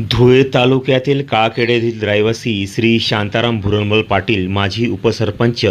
धुळे तालुक्यातील काळखेडे येथील रहिवासी श्री शांताराम भुरनमल पाटील माजी उपसरपंच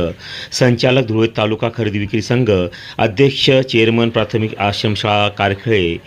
संचालक धुळे तालुका खरेदी विक्री संघ अध्यक्ष चेअरमन प्राथमिक आश्रमशाळा कारखेळे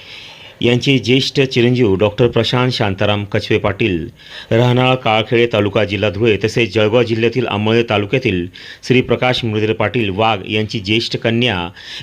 यांचे ज्येष्ठ चिरंजीव डॉक्टर प्रशांत शांताराम कछवे पाटील राहणाळा काळखेडे तालुका जिल्हा धुळे तसेच जळगाव जिल्ह्यातील अंमळे तालुक्यातील श्री प्रकाश मृदर पाटील वाघ यांची ज्येष्ठ कन्या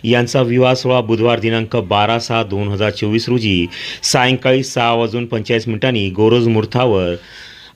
यांचा विवाह सोहळा बुधवार दिनांक बारा सहा दोन हजार चोवीस रोजी सायंकाळी सहा वाजून पंचेचाळीस मिनिटांनी गोरोज मुहूर्तावर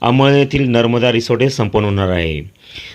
अंमळनेर येथील नर्मदा रिसॉर्ट हे संपन्न होणार आहे.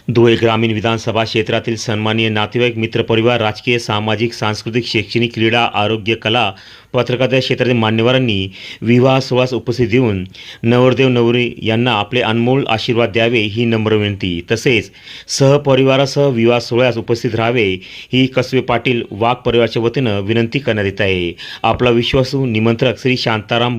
धुळे ग्रामीण विधानसभा क्षेत्रातील सन्माननीय नातेवाईक मित्रपरिवार राजकीय सामाजिक सांस्कृतिक शैक्षणिक क्रीडा आरोग्य कला पत्रकारिता क्षेत्रातील मान्यवरांनी विवाह सोहळ्यास उपस्थित देऊन नवरदेव नवरी यांना आपले अनमोल आशीर्वाद द्यावे ही नम्र विनंती. तसेच सहपरिवारासह विवाह सोहळ्यास उपस्थित राहावे ही कसबे पाटील वाघ परिवाराच्या वतीनं विनंती करण्यात येत आहे. आपला विश्वासू निमंत्रक श्री शांताराम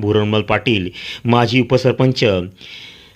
भुरणमल पाटील माजी उपसरपंच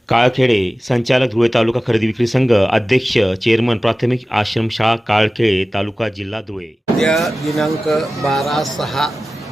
काळखेडे संचालक धुळे तालुका खरेदी विक्री संघ अध्यक्ष चेअरमन प्राथमिक आश्रमशाळा काळखेडे तालुका जिल्हा धुळे. उद्या दिनांक बारा सहा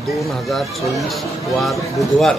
दोन हजार चोवीस वार बुधवार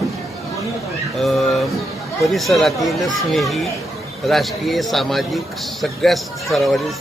परिसरातील स्नेही राजकीय सामाजिक सगळ्या स्तरावरील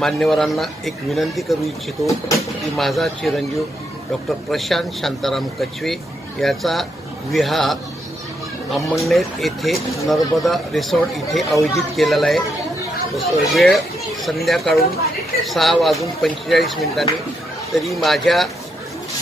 मान्यवरांना एक विनंती करू इच्छितो की माझा चिरंजीव डॉक्टर प्रशांत शांताराम कचवे याचा विहा अंमळनेर येथे नर्मदा रिसॉर्ट इथे आयोजित केलेला आहे. वेळ संध्याकाळून सहा वाजून पंचेचाळीस मिनिटांनी. तरी माझ्या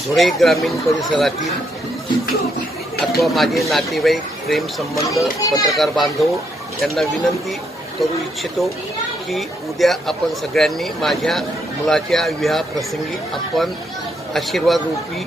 धुळे ग्रामीण परिसरातील अथवा माझे नातेवाईक प्रेमसंबंध पत्रकार बांधव यांना विनंती करू इच्छितो की उद्या आपण सगळ्यांनी माझ्या मुलाच्या विवाहाप्रसंगी आपण आशीर्वाद रूपी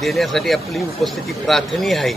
देण्यासाठी आपली उपस्थिती प्रार्थनी आहे.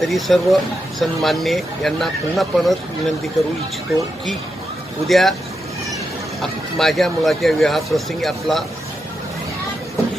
तरी सर्व सन्मान्य यांना पुन्हा परत विनंती करू इच्छितो की उद्या आप- माझ्या मुलाच्या विवाहाप्रसंगी आपला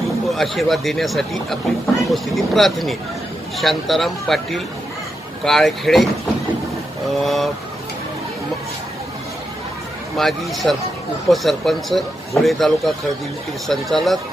उप- आशीर्वाद देण्यासाठी आपली उपस्थिती प्रार्थने शांताराम पाटील काळखेडे माजी सर उपसरपंच धुळे तालुका खरेदी विक्री संचालक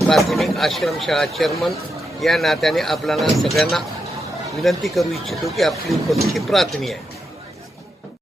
प्राथमिक आश्रमशाळा चेअरमन या नात्याने आपल्याला सगळ्यांना विनंती करू इच्छितो की आपली उपस्थिती प्रार्थनी आहे.